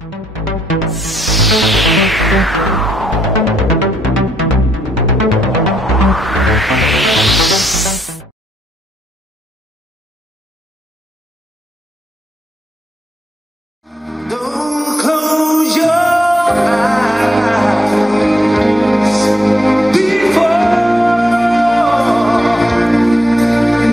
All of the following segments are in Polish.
Don't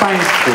Państwu.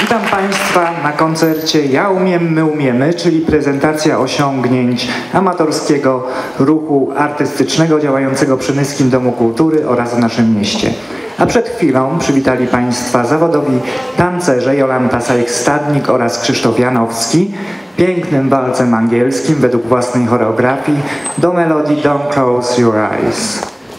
Witam Państwa na koncercie Ja umiem, my umiemy, czyli prezentacja osiągnięć amatorskiego ruchu artystycznego działającego przy Nyskim Domu Kultury oraz w naszym mieście. A przed chwilą przywitali Państwa zawodowi tancerze Jolanta Sajek-Stadnik oraz Krzysztof Janowski pięknym walcem angielskim według własnej choreografii do melodii Don't Close Your Eyes.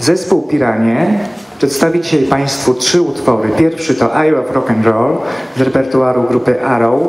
Zespół Piranie przedstawi dzisiaj Państwu trzy utwory. Pierwszy to Eye of Rock and Roll z repertuaru grupy Arrow,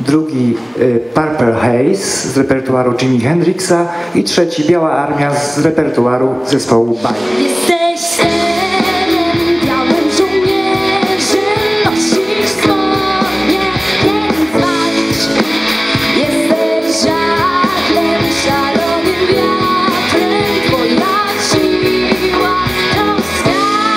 drugi y, Purple Haze z repertuaru Jimi Hendrixa i trzeci Biała Armia z repertuaru zespołu Bye.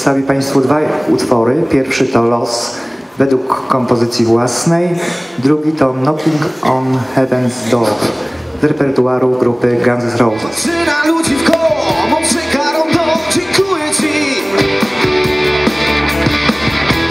Przedstawi Państwu dwa utwory. Pierwszy to Los według kompozycji własnej, drugi to Knocking on Heaven's Door z repertuaru grupy Guns N' Roses. Syna ludzi w koło, mądrze karą do Dziękuję Ci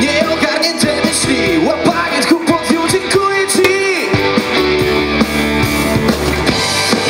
Nieogarnięte myśli, łapanie tchu podwiół Dziękuję Ci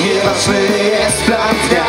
Nieważny jest plan dnia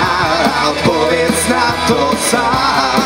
Odpowiedz na to sam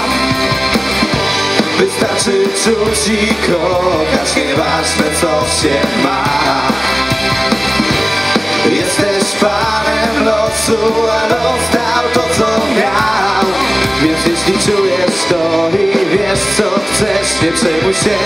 Wystarczy czuć i kochać Nieważne co się ma. Jesteś panem losu, a los dał to co miał. Więc jeśli czujesz to i wiesz co chcesz Nie przejmuj się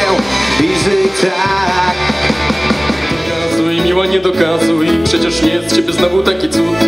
i żyj tak. Dokazuj, miła, nie dokazuj, przecież nie jest z ciebie znowu taki cud.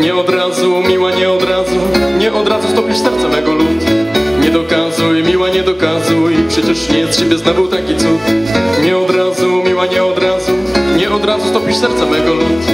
Nie od razu, miła, nie od razu, nie od razu stopisz serce mego lud. Przecież nie z ciebie znowu taki cud. Nie od razu, miła, nie od razu, nie od razu stopisz serce mego lud.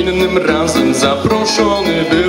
Innym razem zaproszony byłem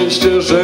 szczęście, że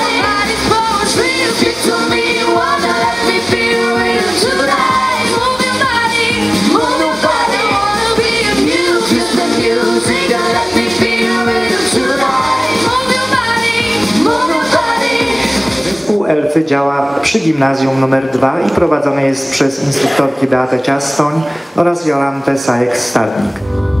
działa przy gimnazjum nr 2 i prowadzony jest przez instruktorki Beatę Ciastoń oraz Jolantę Sajek-Stadnik.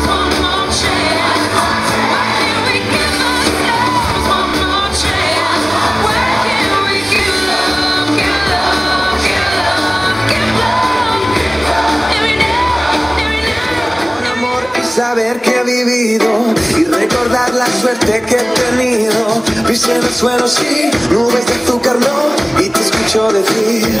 Saber que he vivido y recordar la suerte que he tenido. El suelo, sí, nubes de azúcar no, y te escucho decir.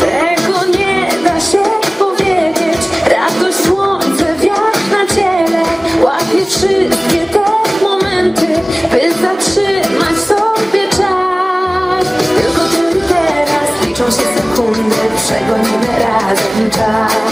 Tego nie da się powiedzieć Radość, wiatr na ciele wszystkie te momenty By zatrzymać sobie czas Tylko i teraz liczą się sekundy Przegonimy razem czas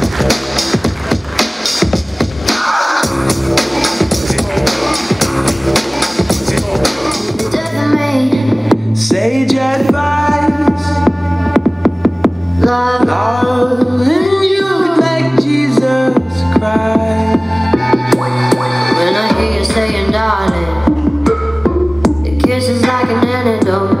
the kiss is like an antidote.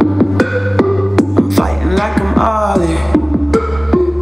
I'm fighting like I'm Ollie,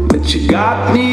but you got me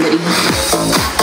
no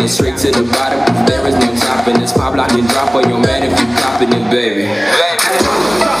it straight to the bottom. There is no topping this pop lock and drop on your man if you copping it, baby. All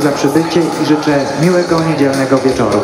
za przybycie i życzę miłego niedzielnego wieczoru.